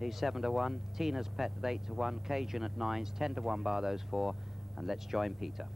He's 7 to 1. Tina's Pet at 8 to 1. Cajun at 9's 10 to 1 bar those four. And let's join Peter.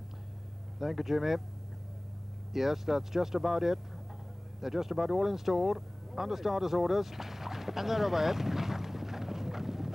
Thank you, Jimmy. Yes, that's just about it. They're just about all installed. Under starter's orders. And they're away.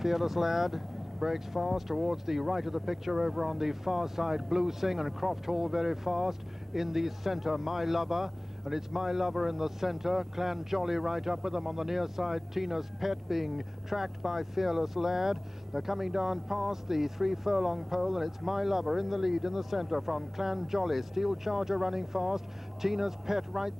Fearless Lad breaks fast towards the right of the picture over on the far side. Blue Singh and Croft Hall very fast. In the centre, My Lover and it's My Lover in the centre, Clan Jolly right up with them on the near side, Tina's Pet being tracked by Fearless Lad. They're coming down past the three furlong pole, and it's My Lover in the lead in the centre from Clan Jolly. Steel Charger running fast, Tina's Pet right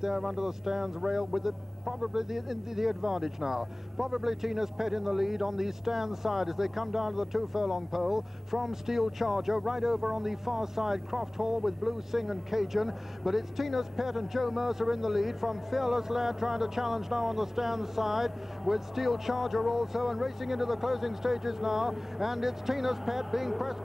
there under the stands rail with probably the, the, the, advantage now. Probably Tina's Pet in the lead on the stand side as they come down to the two furlong pole from Steel Charger right over on the far side Croft Hall with Blue Singh and Cajun but it's Tina's Pet and Joe Mercer in the lead from Fearless Lad trying to challenge now on the stand side with Steel Charger also and racing into the closing stages now. And it's Tina's Pet being pressed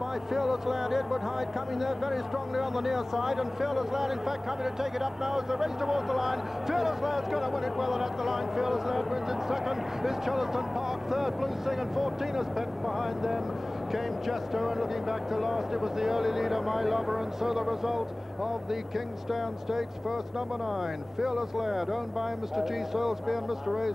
by Fearless Lad Edward Hide coming there very strongly on the near side and Fearless Lad in fact coming to take it up now as they race towards the line Fearless Lad's going to win it well and at the line, Fearless Lad wins in second. Is Chellaston Park third, Blue Singh and 14 Pet behind them. Came Jesto and looking back to last, it was the early leader, My Lover, and so the result of the King's Stand Stakes, first number nine, Fearless Lad, owned by Mr. G. Soulsby and Mr. A.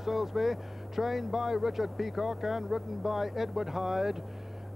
Soulsby, trained by Richard Peacock and written by Edward Hide.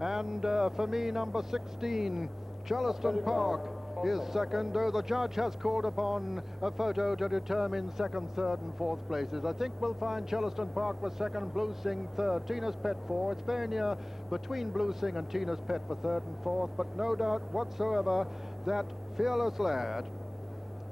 And uh, for me, number 16, Chellaston Park is second, though the judge has called upon a photo to determine second, third and fourth places. I think we'll find Chellaston Park for second, Blue Singh third, Tina's Pet four. It's very near between Blue Singh and Tina's Pet for third and fourth, but no doubt whatsoever that Fearless Lad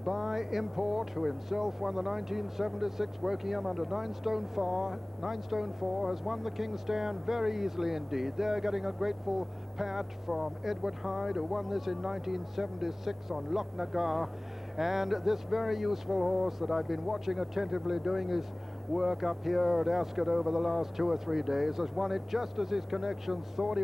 by import, who himself won the 1976 Wokingham under nine stone four, nine stone four, has won the King's Stand very easily indeed. They're getting a grateful pat from Edward Hide, who won this in 1976 on Loch Lochnagar. And this very useful horse that I've been watching attentively doing his work up here at Ascot over the last two or three days has won it just as his connections thought he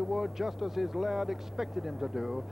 would, just as his lad expected him to do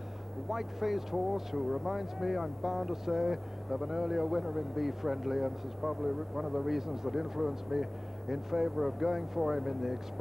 white-faced horse who reminds me, I'm bound to say, of an earlier winner in Be Friendly, and this is probably one of the reasons that influenced me in favor of going for him in the Express.